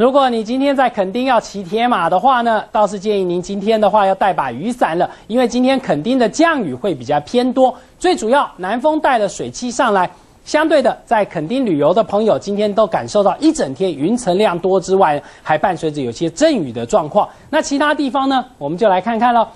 如果你今天在垦丁要骑铁马的话呢，倒是建议您今天的话要带把雨伞了，因为今天垦丁的降雨会比较偏多，最主要南风带了水汽上来，相对的在垦丁旅游的朋友今天都感受到一整天云层量多之外，还伴随着有些阵雨的状况。那其他地方呢，我们就来看看了。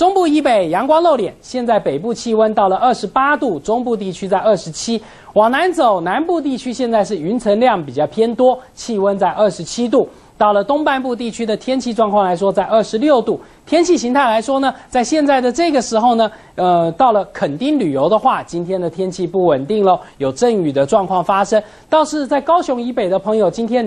中部以北阳光露脸，现在北部气温到了二十八度，中部地区在二十七。往南走，南部地区现在是云层量比较偏多，气温在二十七度。到了东半部地区的天气状况来说，在二十六度。天气形态来说呢，在现在的这个时候呢，呃，到了垦丁旅游的话，今天的天气不稳定喽，有阵雨的状况发生。倒是在高雄以北的朋友，今天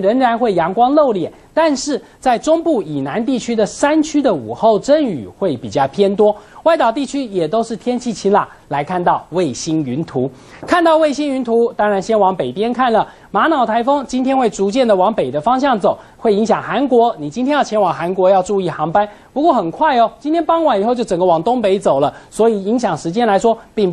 仍然会阳光露脸，但是在中部以南地区的山区的午后阵雨会比较偏多。外岛地区也都是天气晴朗。来看到卫星云图，看到卫星云图，当然先往北边看了。玛瑙台风今天会逐渐的往北的方向走，会影响韩国。你今天要前往韩国要注意航班。不过很快哦，今天傍晚以后就整个往东北走了，所以影响时间来说并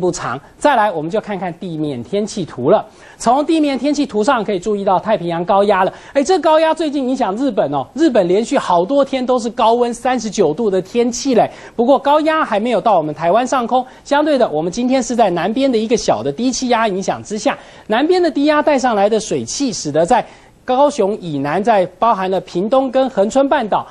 不长。再来，我们就看看地面天气图了。从地面天气图上可以注意到太平洋高压了。哎，这高压最近影响日本哦，日本连续好多天都是高温三十九度的天气嘞。不过高压还没有到我们台湾上空，相对的，我们今天是在南边的一个小的低气压影响之下，南边的低压带上来的水汽，使得在高雄以南，在包含了屏东跟恒春半岛，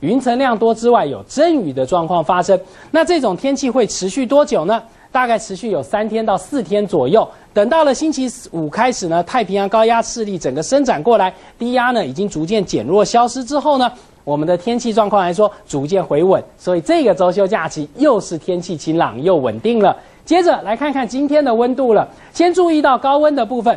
云层量多之外，有阵雨的状况发生。那这种天气会持续多久呢？大概持续有三天到四天左右。等到了星期五开始呢，太平洋高压势力整个伸展过来，低压呢已经逐渐减弱消失之后呢，我们的天气状况来说逐渐回稳。所以这个周休假期又是天气晴朗又稳定了。接着来看看今天的温度了。先注意到高温的部分，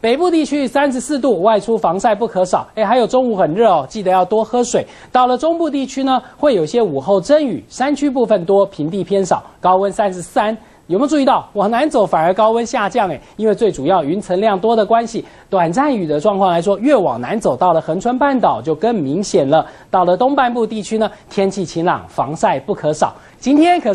北部地区三十四度，外出防晒不可少。哎，还有中午很热哦，记得要多喝水。到了中部地区呢，会有些午后阵雨，山区部分多，平地偏少。高温三十三。有没有注意到往南走反而高温下降？诶，因为最主要云层量多的关系，短暂雨的状况来说，越往南走到了横春半岛就更明显了。到了东半部地区呢，天气晴朗，防晒不可少。今天可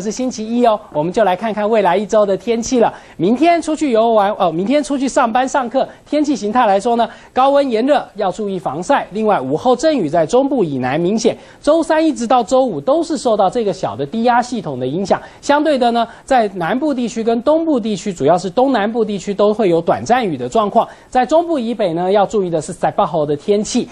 是星期一哦，我们就来看看未来一周的天气了。明天出去游玩哦，明天出去上班上课，天气形态来说呢，高温炎热要注意防晒。另外，午后阵雨在中部以南明显。周三一直到周五都是受到这个小的低压系统的影响。相对的呢，在南部地区跟东部地区，主要是东南部地区都会有短暂雨的状况。在中部以北呢，要注意的是在八号的天气。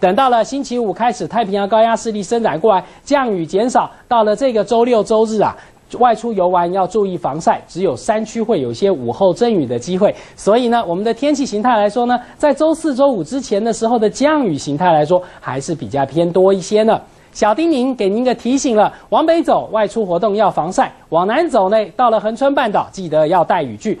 等到了星期五开始，太平洋高压势力伸展过来，降雨减少。到了这个周六周。日啊，外出游玩要注意防晒，只有山区会有些午后阵雨的机会。所以呢，我们的天气形态来说呢，在周四周五之前的时候的降雨形态来说，还是比较偏多一些呢。小丁宁给您个提醒了：往北走，外出活动要防晒；往南走呢，到了恒春半岛，记得要带雨具。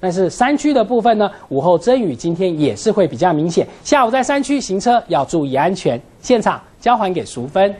但是山区的部分呢，午后阵雨今天也是会比较明显。下午在山区行车要注意安全。现场交还给淑芬。